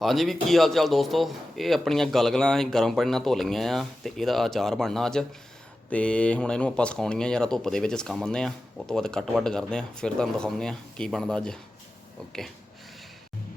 ਹਾਂਜੀ ਵੀ ਕੀ ਹਾਲ ਚਾਲ ਦੋਸਤੋ? ਇਹ ਆਪਣੀਆਂ ਗਲਗਲਾਂ ਇਹ ਗਰਮ ਪਾਣੀ ਨਾਲ ਧੋ ਲਈਆਂ ਆ ਤੇ ਇਹਦਾ ਅਚਾਰ ਬਣਨਾ ਅੱਜ। ਤੇ ਹੁਣ ਇਹਨੂੰ ਆਪਾਂ ਸੁਕਾਉਣੀਆਂ ਯਾਰਾ ਧੁੱਪ ਦੇ ਵਿੱਚ ਸੁਕਾਉਂਦੇ ਆ। ਉਸ ਤੋਂ ਬਾਅਦ ਕੱਟ ਵੱਢ ਕਰਦੇ ਆ, ਫਿਰ ਤੁਹਾਨੂੰ ਦਿਖਾਉਂਦੇ ਆ ਕੀ ਬਣਦਾ ਅੱਜ। ਓਕੇ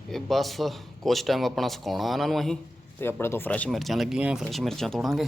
ਇਹ ਬਸ ਕੁਝ ਟਾਈਮ ਆਪਣਾ ਸੁਕਾਉਣਾ ਇਹਨਾਂ ਨੂੰ ਅਸੀਂ ਤੇ ਆਪਣੇ ਤੋਂ ਫਰੈਸ਼ ਮਿਰਚਾਂ ਲੱਗੀਆਂ ਫਰੈਸ਼ ਮਿਰਚਾਂ ਤੋੜਾਂਗੇ।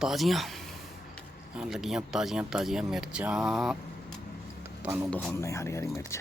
ਤਾਜ਼ੀਆਂ। ਲੱਗੀਆਂ ਤਾਜ਼ੀਆਂ ਤਾਜ਼ੀਆਂ ਮਿਰਚਾਂ। ਤੁਹਾਨੂੰ ਦਿਖਾਉਂਦੇ ਹਰੀ ਹਰੀ ਮਿਰਚ।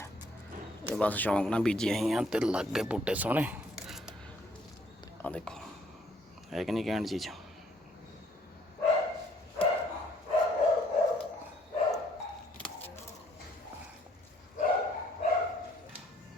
ਇਹ ਬਸ ਸ਼ੌਂਕ ਨਾਲ ਬੀਜੇ ਅਸੀਂ ਆ ਤੇ ਲੱਗ ਗਏ ਬੂਟੇ ਸੋਹਣੇ। ਆ ਦੇਖੋ, ਹੈ ਕਿ ਨਹੀਂ ਕਹਿਣ ਚੀਜ਼?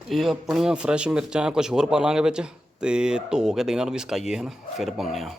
ਇਹ ਆਪਣੀਆਂ ਫਰੈਸ਼ ਮਿਰਚਾਂ ਕੁਝ ਹੋਰ ਪਾ ਲਾਂਗੇ ਵਿੱਚ ਤੇ ਧੋ ਕੇ ਤੇ ਇਹਨਾਂ ਨੂੰ ਵੀ ਸੁਕਾਈਏ ਹਨ, ਫਿਰ ਪਾਉਂਦੇ ਆ।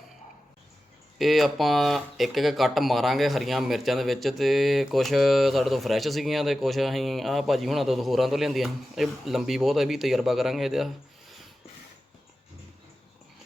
ਇਹ ਆਪਾਂ ਇੱਕ ਇੱਕ ਕੱਟ ਮਾਰਾਂਗੇ ਹਰੀਆਂ ਮਿਰਚਾਂ ਦੇ ਵਿੱਚ ਤੇ ਕੁਝ ਸਾਡੇ ਤੋਂ ਫਰੈਸ਼ ਸੀਗੀਆਂ ਤੇ ਕੁਝ ਅਸੀਂ, ਆਹ ਭਾਜੀ ਹੁਣਾਂ ਤੋਂ ਹੋਰਾਂ ਤੋਂ ਲਿਆਂਦੀਆਂ ਸੀ। ਇਹ ਲੰਬੀ ਬਹੁਤ ਹੈ ਵੀ ਤਜਰਬਾ ਕਰਾਂਗੇ ਇਹਦਾ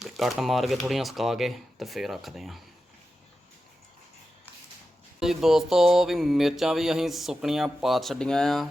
ਤੇ ਕੱਟ ਮਾਰ ਕੇ ਥੋੜੀਆਂ ਸੁਕਾ ਕੇ ਤੇ ਫੇਰ ਰੱਖਦੇ ਆਂ ਜੀ ਦੋਸਤੋ, ਵੀ ਮਿਰਚਾਂ ਵੀ ਅਸੀਂ ਸੁੱਕਣੀਆਂ ਪਾ ਛੱਡੀਆਂ ਆ।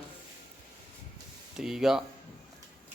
ਠੀਕ ਆ।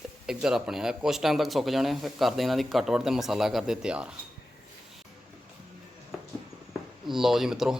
ਤੇ ਇੱਧਰ ਆਪਣੇ ਆ ਕੁਝ ਟਾਈਮ ਤੱਕ ਸੁੱਕ ਜਾਣੇ, ਫਿਰ ਕਰਦੇ ਇਹਨਾਂ ਦੀ ਕੱਟਵੜ ਤੇ ਮਸਾਲਾ ਕਰਦੇ ਤਿਆਰ। ਲਓ ਜੀ ਮਿੱਤਰੋ,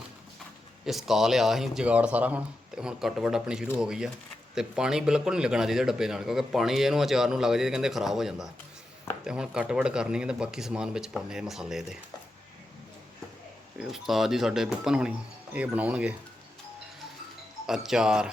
ਇਹ ਸਕਾ ਲਿਆ ਸੀ ਜਗਾੜ ਸਾਰਾ ਹੁਣ ਤੇ ਹੁਣ ਕੱਟ ਕੱਟਵੜ ਆਪਣੀ ਸ਼ੁਰੂ ਹੋ ਗਈ ਆ ਤੇ ਪਾਣੀ ਬਿਲਕੁਲ ਨਹੀਂ ਲੱਗਣਾ ਚਾਹੀਦਾ ਡੱਬੇ ਨਾਲ ਕਿਉਂਕਿ ਪਾਣੀ ਇਹਨੂੰ ਅਚਾਰ ਨੂੰ ਲੱਗ ਜੇ ਕਹਿੰਦੇ ਖਰਾਬ ਹੋ ਜਾਂਦਾ। ਤੇ ਹੁਣ ਕੱਟਵੜ ਕਰਨੀ ਹੈ ਤੇ ਬਾਕੀ ਸਮਾਨ ਵਿੱਚ ਪਾਉਣੇ ਮਸਾਲੇ ਦੇ ਇਹ ਉਸਤਾਦ ਜੀ ਸਾਡੇ ਵਿਪਨ ਹੋਣੀ, ਇਹ ਬਣਾਉਣਗੇ। ਅਚਾਰ।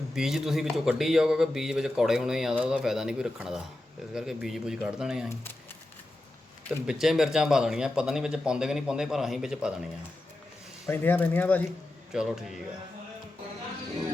ਬੀਜ ਤੁਸੀਂ ਵਿੱਚੋਂ ਕੱਢੀ ਜਾਓ ਕਿਉਂਕਿ ਬੀਜ ਵਿੱਚ ਕੌੜੇ ਹੋਣੇ ਆ ਉਹਦਾ ਫਾਇਦਾ ਨਹੀਂ ਕੋਈ ਰੱਖਣ ਦਾ। ਇਸ ਕਰਕੇ ਬੀਜ ਬੂਜ ਕੱਢ ਦੇਣੇ ਆ ਅਸੀਂ। ਤੇ ਵਿੱਚੇ ਮਿਰਚਾਂ ਪਾ ਦੇਣੀਆਂ ਪਤਾ ਨਹੀਂ ਵਿੱਚ ਪਾਉਂਦੇ ਕਿ ਨਹੀਂ ਪਾਉਂਦੇ ਪਰ ਅਸੀਂ ਵਿੱਚ ਪਾ ਦੇਣੀਆਂ। ਪੈਂਦੀਆਂ ਪੈਂਦੀਆਂ ਭਾਜੀ। ਚਲੋ ਠੀਕ ਆ।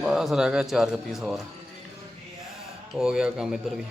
ਬਸ ਰਹਿ ਗਿਆ ਚਾਰ ਕੁ ਪੀਸ ਹੋਰ। ਹੋ ਗਿਆ ਕੰਮ ਇੱਧਰ ਵੀ।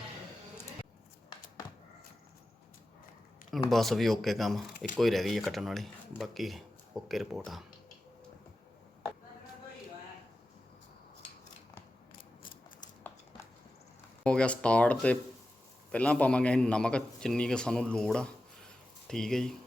ਬਸ ਵੀ ਓਕੇ ਕੰਮ ਇੱਕੋ ਹੀ ਰਹਿ ਗਈ ਹੈ ਕੱਟਣ ਵਾਲੀ ਬਾਕੀ ਓਕੇ ਰਿਪੋਰਟ ਆ। ਹੋ ਗਿਆ ਸਟਾਰਟ ਤੇ ਪਹਿਲਾਂ ਪਾਵਾਂਗੇ ਅਸੀਂ ਨਮਕ, ਜਿੰਨੀ ਕਿ ਸਾਨੂੰ ਲੋੜ ਆ। ਠੀਕ ਹੈ ਜੀ।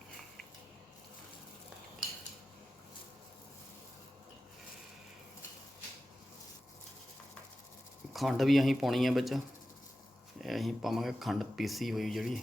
ਖੰਡ ਵੀ ਅਸੀਂ ਪਾਉਣੀ ਹੈ ਵਿੱਚ। ਇਹ ਅਸੀਂ ਪਾਵਾਂਗੇ ਖੰਡ ਪੀਸੀ ਹੋਈ ਜਿਹੜੀ।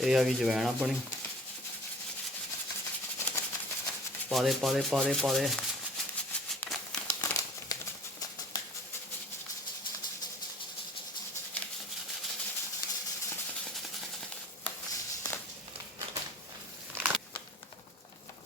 ਇਹ ਆ ਗਈ ਜਵੈਣ ਆਪਣੀ। ਪਾ ਦੇ ਪਾ ਦੇ ਪਾ ਦੇ ਪਾ ਦੇ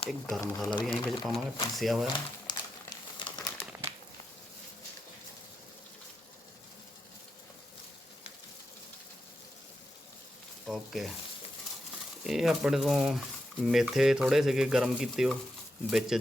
ਇੱਕ ਗਰਮ ਮਸਾਲਾ ਵੀ ਅਸੀਂ ਵਿੱਚ ਪਾਵਾਂਗੇ, ਪੀਸਿਆ ਹੋਇਆ। ਓਕੇ। ਇਹ ਆਪਣੇ ਤੋਂ ਮੇਥੇ ਥੋੜੇ ਸੀਗੇ, ਗਰਮ ਕੀਤੇ ਉਹ। ਵਿੱਚ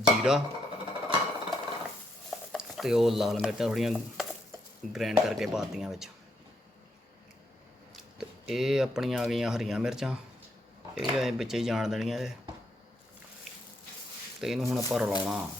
ਜੀਰਾ ਤੇ ਉਹ ਲਾਲ ਮਿਰਚਾਂ ਥੋੜੀਆਂ ਗ੍ਰਾਈਂਡ ਕਰਕੇ ਪਾਤੀਆਂ ਵਿੱਚ। ਤੇ ਇਹ ਆਪਣੀਆਂ ਆ ਗਈਆਂ ਹਰੀਆਂ ਮਿਰਚਾਂ, ਇਹ ਐ ਵਿੱਚ ਹੀ ਜਾਣ ਦੇਣੀਆਂ ਇਹਦੇ ਤੇ ਇਹਨੂੰ ਹੁਣ ਆਪਾਂ ਰਲਾਉਣਾ।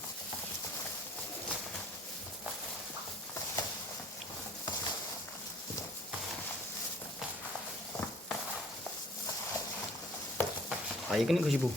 ਆਈ ਕਿ ਨਹੀਂ ਖੁਸ਼ਬੂ?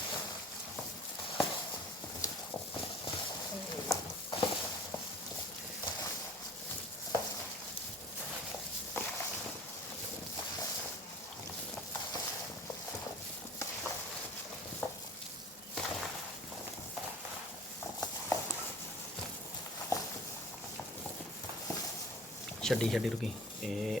ਛੱਡੀ ਛੱਡੀ ਰੁਕੀ। ਇਹ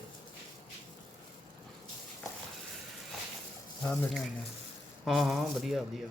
ਹਾਂ ਮੇਰੇ ਆਈਆਂ ਹਾਂ ਹਾਂ ਵਧੀਆ ਵਧੀਆ।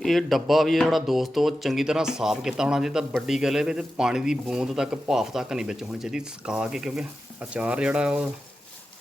ਇਹ ਡੱਬਾ ਵੀ ਜਿਹੜਾ ਦੋਸਤੋ ਚੰਗੀ ਤਰ੍ਹਾਂ ਸਾਫ਼ ਕੀਤਾ ਹੋਣਾ ਚਾਹੀਦਾ ਵੱਡੀ ਗੱਲ ਇਹ ਵੀ ਤੇ ਪਾਣੀ ਦੀ ਬੂੰਦ ਤੱਕ ਭਾਫ ਤੱਕ ਨਹੀਂ ਵਿੱਚ ਹੋਣੀ ਚਾਹੀਦੀ ਸੁਕਾ ਕੇ ਕਿਉਂਕਿ ਅਚਾਰ ਜਿਹੜਾ ਉਹ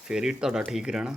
ਫੇਰ ਹੀ ਤੁਹਾਡਾ ਠੀਕ ਰਹਿਣਾ।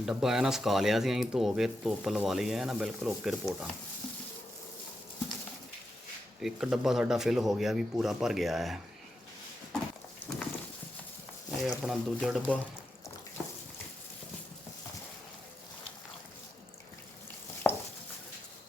ਡੱਬਾ ਐ ਨਾ ਸੁਕਾ ਲਿਆ ਸੀ, ਅਸੀਂ ਧੋ ਕੇ ਧੁੱਪ ਲਵਾ ਲਈ ਐ ਨਾ, ਬਿਲਕੁਲ ਓਕੇ ਰਿਪੋਰਟ ਆ। ਇੱਕ ਡੱਬਾ ਸਾਡਾ ਫਿਲ ਹੋ ਗਿਆ ਵੀ ਪੂਰਾ ਭਰ ਗਿਆ ਹੈ ਇਹ ਆਪਣਾ ਦੂਜਾ ਡੱਬਾ।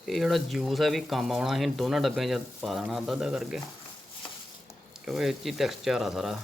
ਇਹ ਜਿਹੜਾ ਜੂਸ ਹੈ ਵੀ ਕੰਮ ਆਉਣਾ ਇਹ ਦੋਨਾਂ ਡੱਬਿਆਂ 'ਚ ਪਾ ਦੇਣਾ ਅੱਧਾ ਅੱਧਾ ਕਰਕੇ। ਕਿਉਂਕਿ ਇਹ 'ਚ ਹੀ ਟੈਕਸਚਰ ਆ ਸਾਰਾ।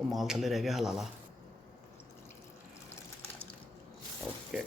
ਉਹ ਮਾਲ ਥੱਲੇ ਰਹਿ ਗਿਆ ਹਲਾਲਾ ਓਕੇ।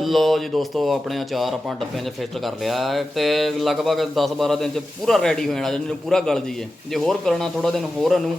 ਲੋ ਜੀ ਦੋਸਤੋ, ਆਪਣੇ ਅਚਾਰ ਆਪਾਂ ਡੱਬਿਆਂ 'ਚ ਫਿੱਟ ਕਰ ਲਿਆ ਹੈ ਤੇ ਲਗਭਗ 10-12 ਦਿਨ 'ਚ ਪੂਰਾ ਰੈਡੀ ਹੋ ਜਾਣਾ, ਜਿਹਨੂੰ ਪੂਰਾ ਗਲ ਜੀਏ ਜੇ ਹੋਰ ਕਰਨਾ ਥੋੜਾ ਦਿਨ ਹੋਰ ਇਹਨੂੰ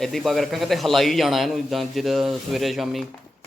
ਏਦਾਂ ਹੀ ਪਾ ਕੇ ਰੱਖਾਂਗੇ ਤੇ ਹਲਾਈ ਜਾਣਾ ਇਹਨੂੰ ਇਦਾਂ ਜਦੋਂ ਸਵੇਰੇ ਸ਼ਾਮੀ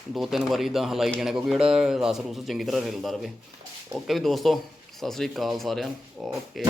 ਦੋ ਤਿੰਨ ਵਾਰੀ ਇਦਾਂ ਹਲਾਈ ਜਾਣਾ, ਕਿਉਂਕਿ ਜਿਹੜਾ ਰਸ ਰੂਸ ਚੰਗੀ ਤਰ੍ਹਾਂ ਹਿਲਦਾ ਰਵੇ। ਓਕੇ ਵੀ ਦੋਸਤੋ, ਸਤਿ ਸ੍ਰੀ ਅਕਾਲ ਸਾਰਿਆਂ ਨੂੰ। ਓਕੇ।